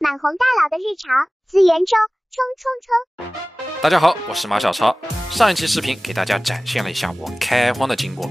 满红大佬的日常资源周冲冲冲！大家好，我是马小超。上一期视频给大家展现了一下我开荒的经过，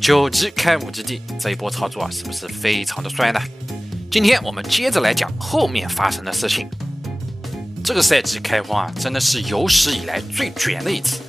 九级开五基地这一波操作啊，是不是非常的帅呢？今天我们接着来讲后面发生的事情。这个赛季开荒啊，真的是有史以来最卷的一次。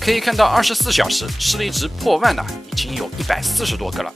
可以看到，二十四小时势力值破万的已经有一百四十多个了。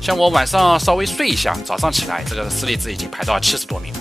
像我晚上稍微睡一下，早上起来，这个势力值已经排到七十多名。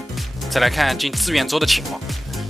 再来看进资源周的情况，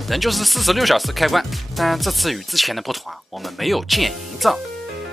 仍旧是四十六小时开关，但这次与之前的不同啊，我们没有建营帐，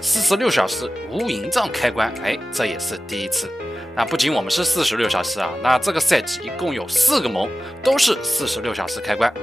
四十六小时无营帐开关，哎，这也是第一次。那不仅我们是四十六小时啊，那这个赛季一共有四个盟都是四十六小时开关。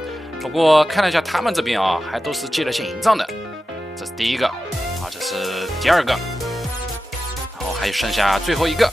不过看了一下他们这边啊，还都是借了些营帐的，这是第一个啊，这是第二个，然后还有剩下最后一个，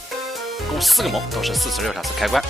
共四个盟都是四十六小时开关。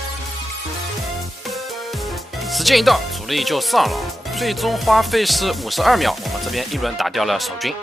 剑一到，主力就上了，最终花费是五十二秒。我们这边一轮打掉了守军。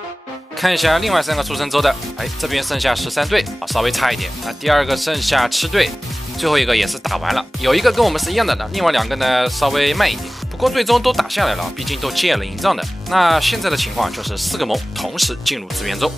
看一下另外三个出生州的，哎，这边剩下十三队啊，稍微差一点。那第二个剩下七队，最后一个也是打完了。有一个跟我们是一样的呢，另外两个呢稍微慢一点。不过最终都打下来了，毕竟都建了营帐的。那现在的情况就是四个盟同时进入资源中。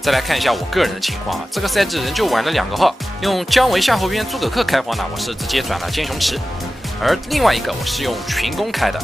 再来看一下我个人的情况啊，这个赛季仍旧玩了两个号，用姜维夏侯渊诸葛恪开荒呢，我是直接转了奸雄旗。而另外一个我是用群攻开的，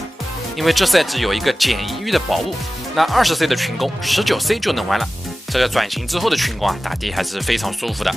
因为这赛季有一个减一遇的宝物，那二十 C 的群攻十九 C 就能玩了。这个转型之后的群攻啊，打的还是非常舒服的。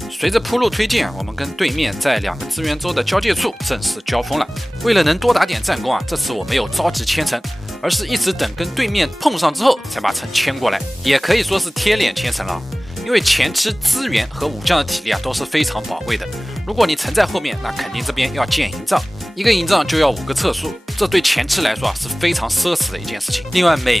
随着铺路推进，我们跟对面在两个资源州的交界处正式交锋了。为了能多打点战功啊，这次我没有着急迁城，而是一直等跟对面碰上之后才把城迁过来，也可以说是贴脸迁城了。因为前期资源和武将的体力啊都是非常宝贵的。如果你存在后面，那肯定这边要建营帐，一个营帐就要五个测速，这对前期来说啊是非常奢侈的一件事情。另外，每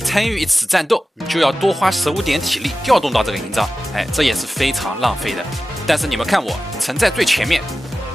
参与一次战斗，你就要多花十五点体力调动到这个营帐，哎，这也是非常浪费的。但是你们看我存在最前面。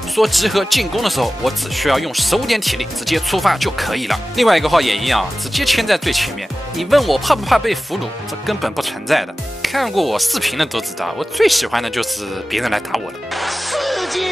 说集合进攻的时候，我只需要用十五点体力直接出发就可以了。另外一个号也一样，直接牵在最前面。你问我怕不怕被俘虏？这根本不存在的。看过我视频的都知道，我最喜欢的就是别人来打我了。刺激。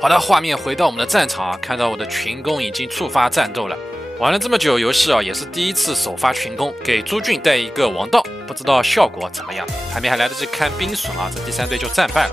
好的，画面回到我们的战场啊，看到我的群攻已经触发战斗了。玩了这么久游戏啊，也是第一次首发群攻，给朱俊带一个王道，不知道效果怎么样。还没还来得及看兵损啊，这第三队就战败了。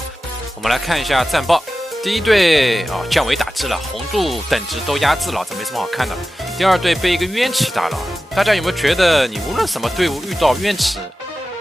我们来看一下战报。第一队哦，降维打击了，红度等级都压制了，这没什么好看的。第二队被一个冤旗打了，大家有没有觉得你无论什么队伍遇到冤旗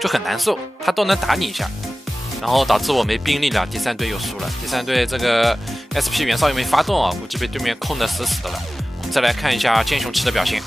就很难受，他都能打你一下，然后导致我没兵力了。第三队又输了，第三队这个 SP 袁绍又没发动啊，估计被对面控得死死的了。我们再来看一下剑雄旗的表现，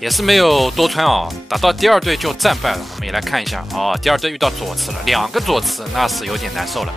也是没有多穿啊，打到第二队就战败了。我们也来看一下哦，第二队遇到左慈了，两个左慈那是有点难受了。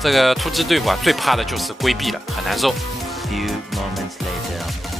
这个突击队伍啊，最怕的就是规避了，很难受。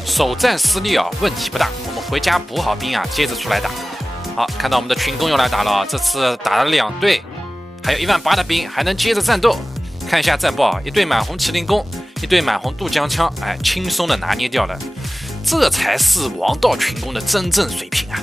首战失利啊，问题不大，我们回家补好兵啊，接着出来打。好，看到我们的群攻又来打了，这次打了两队，还有一万八的兵，还能接着战斗。看一下战报啊，一队满红麒麟弓，一队满红渡江枪，哎，轻松的拿捏掉了。这才是王道群攻的真正水平啊！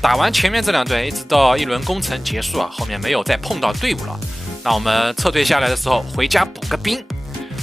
打完前面这两队，一直到一轮攻城结束啊，后面没有再碰到队伍了。那我们撤退下来的时候，回家补个兵，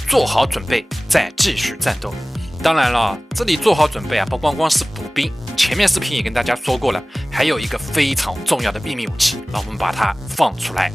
做好准备再继续战斗。当然了，这里做好准备啊，不光光是补兵，前面视频也跟大家说过了，还有一个非常重要的秘密武器，让我们把它放出来。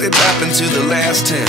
What did happen to the last ten?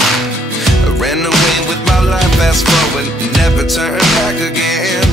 I ran away with my life, fast forward, never turn back again.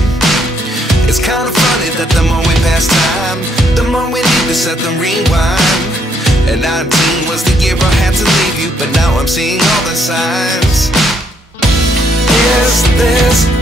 It's kinda funny that the more we pass time, the more we need to set the rewind. And 19 was the year I had to leave you, but now I'm seeing all the signs. Is this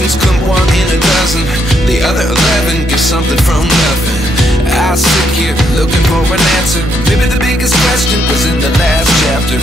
lessons come one in a dozen. The other eleven get something from nothing. I sit here looking for an answer. Maybe the biggest question was in the last chapter.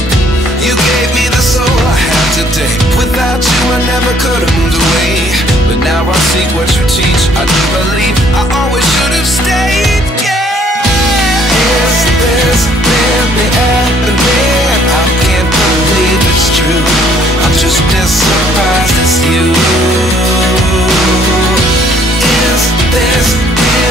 You gave me the soul I have today. Without you, I never could have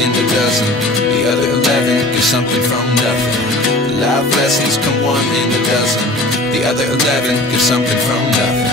in a dozen. The other eleven get something from nothing. Life lessons come one in a dozen. The other eleven get something from nothing.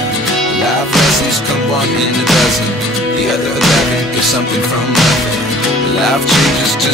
Life lessons come one in a dozen. The other eleven get something from nothing. Life changes just